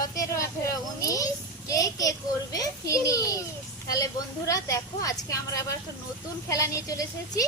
সতেরো আঠেরো উনিশ কে কে করবে ফিনিশ তাহলে বন্ধুরা দেখো আজকে আমরা আবার একটা নতুন খেলা নিয়ে চলে এসেছি।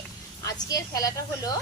আজকের খেলাটা হলো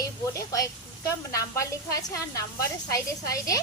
এই বোর্ডে কয়েকটা নাম্বার লেখা আছে আর নাম্বারের সাইডে সাইডে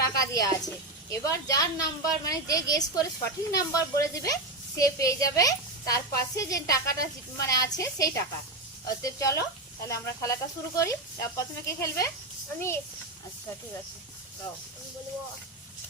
টাকা দেওয়া আছে। এবার যার নাম্বার মানে যে গেস করে সঠিক নাম্বার বলে দিবে সে পেয়ে যাবে। তার পাশে যে টাকাটা মানে আছে সেই টাকা। অতএব চলো তাহলে আমরা খেলাটা শুরু করি। প্রথমে কে খেলবে? আমি। আচ্ছা ঠিক আছে যাও আমি বলব মিলবে কি মিলবে দুই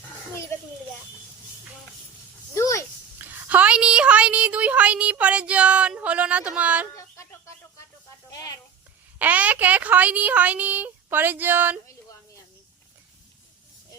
হয়নি হয়নি দুই হয়নি পরের জন হলো না তোমার। এক এক এক হয়নি হয়নি পরের জন। আমি লিখব আমি আমি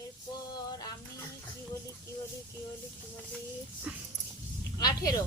এরপর আমি কি বলি কি বলি কি বলি কি বলি? আঠেরো।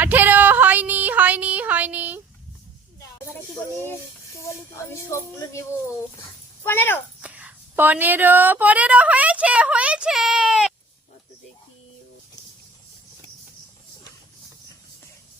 আঠেরো হয়নি হয়নি হয়নি। পনেরো। পনেরো পনেরো হয়েছে হয়েছে।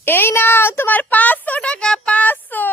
এই নাও, তোমার পাঁচশো টাকা, পাঁচশো।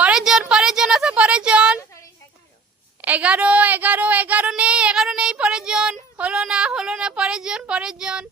পরের জন পরের জন আছে, পরের জন। এগারো এগারো এগারো নেই এগারো নেই, পরের জন। হলো না হলো না, পরের জন পরের জন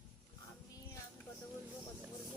আমি আমি কত বলব কত বলব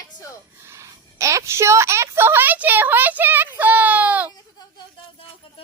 একশো একশো একশো হয়েছে হয়েছে একশো দাও দাও দাও দাও কত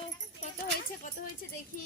কত হয়েছে কত হয়েছে দেখি।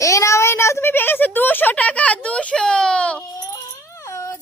এই নাও এই নাও তুমি পেয়ে গেছো দুশো টাকা দুশো।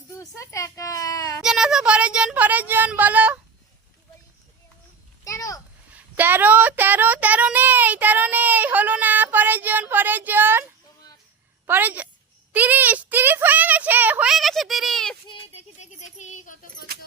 দুশো টাকা। পরের জন পরের জন বলো তেরো তেরো তেরো তেরো নেই তেরো নেই হলো না পরের জন পরের জন পরের জন- তিরিশ তিরিশ হয়ে গেছে হয়ে গেছে তিরিশ দেখি দেখি দেখি দেখি কত কত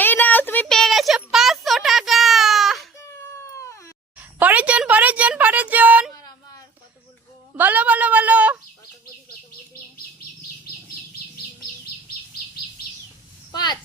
এই নাও তুমি পেয়ে গেছো পাঁচশো টাকা পরের জন পরের জন পরের জন আমার আমার কত বলব বলো বলো বলো কত বলি কত বলি পাঁচ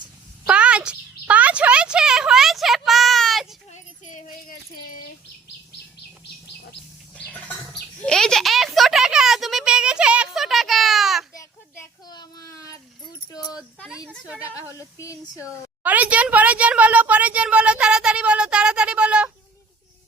পাঁচ পাঁচ হয়েছে হয়েছে পাঁচ হয়ে গেছে হয়ে গেছে এই যে একশো টাকা তুমি পেয়ে গেছো একশো টাকা দেখো দেখো আমার দুটো হলো তিনশো। পরের জন পরের জন বলো পরের জন বলো তাড়াতাড়ি বলো তাড়াতাড়ি বলো।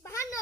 বাহান্ন।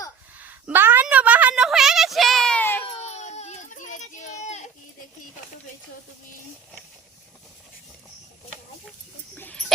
বাহান্ন বাহান্ন হয়ে গেছে।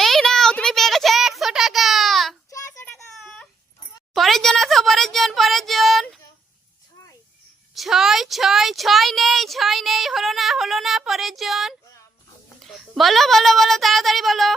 এই নাও তুমি পেয়ে গেছো একশো টাকা। পরের জন আসো পরের জন পরের জন। ছয় ছয় ছয় নেই ছয় নেই হলো না হলো না পরের জন। বলো বলো বলো তাড়াতাড়ি বলো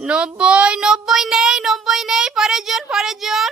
নব্বই নব্বই নেই নব্বই নেই পরের জন পরের জন।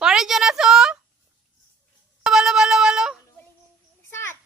পরের জন আসো বলো বলো বলো সাত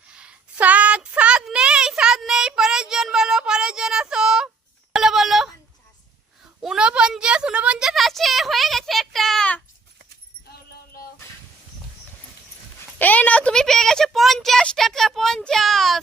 সাত সাত নেই সাত নেই পরের জন বলো পরের জন আসো বলো বলো উনপঞ্চাশ উনপঞ্চাশ আছে হয়ে গেছে একটা লাও লাও লাও এই নাও তুমি পেয়ে গেছো পঞ্চাশ টাকা পঞ্চাশ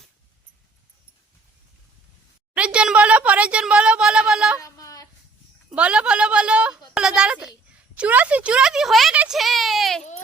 পরের জন বলো পরের জন বলো বলো বলো আমার বলো বলো বলো বলো দাঁড়াতে চুরাশি চুরাশি হয়ে গেছে ও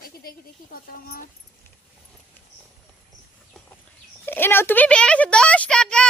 দেখি দেখি দেখি কত আমার এই নাও তুমি পেয়ে গেছো দশ টাকা।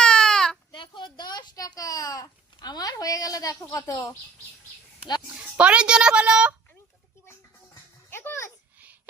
দেখো দশ টাকা। আমার হয়ে গেল দেখো কত। পরের জন বলো।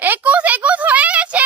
একুশ। একুশ হয়ে গেছে।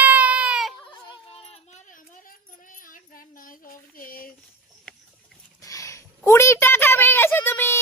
কুড়ি টাকা পেয়ে গেছে তুমি।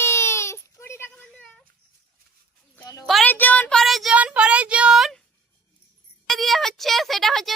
পরের জন পরের জন পরের জন। দিয়ে হচ্ছে সেটা হচ্ছে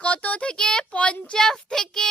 কত থেকে? পঞ্চাশ থেকে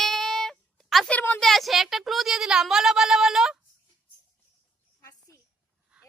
আশির মধ্যে আছে। একটা ক্লু দিয়ে দিলাম। বলো বলো বলো।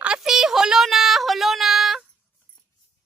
আশি। হলো না হলো না।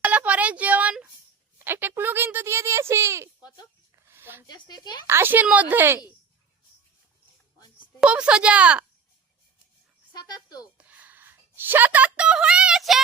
বলো পরের জন। একটা ক্লু কিন্তু দিয়ে দিয়েছি। আশির মধ্যে। খুব সোজা। সাতাত্তর। সাতাত্তর হয়ে গেছে।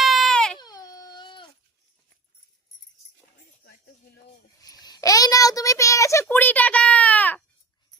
এই নাও তুমি পেয়ে গেছে কুড়ি টাকা।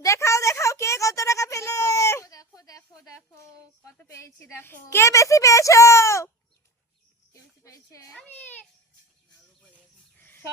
দেখাও দেখাও কে কত টাকা পেলে? দেখো দেখো দেখো কত পেয়েছি দেখো। কে বেশি পেয়েছ? কে বেশি পেয়েছে?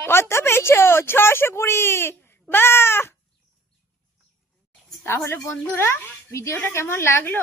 কত পেয়েছ? ছশো কুড়ি। বাহ! তাহলে বন্ধুরা ভিডিওটা কেমন লাগল?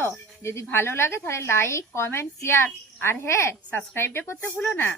যদি ভালো লাগে তাহলে লাইক কমেন্ট শেয়ার আর হ্যাঁ সাবস্ক্রাইবটা করতে ভুলো না।